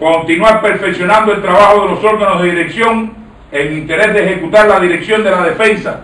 continuar perfeccionando el trabajo de los órganos de dirección en interés de ejecutar la dirección de la defensa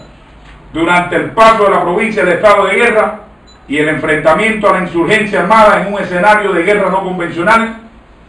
durante el paso de la provincia de estado de guerra y el enfrentamiento a la insurgencia armada en un escenario de guerra no convencional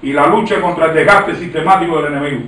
y la lucha contra el desgaste sistemático del enemigo.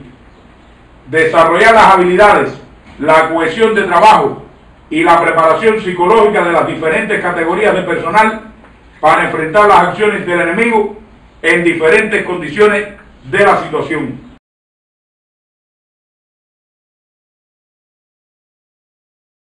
Desarrollar las habilidades, la cohesión de trabajo y la preparación psicológica de las diferentes categorías de personal para enfrentar las acciones del enemigo en diferentes condiciones de la situación.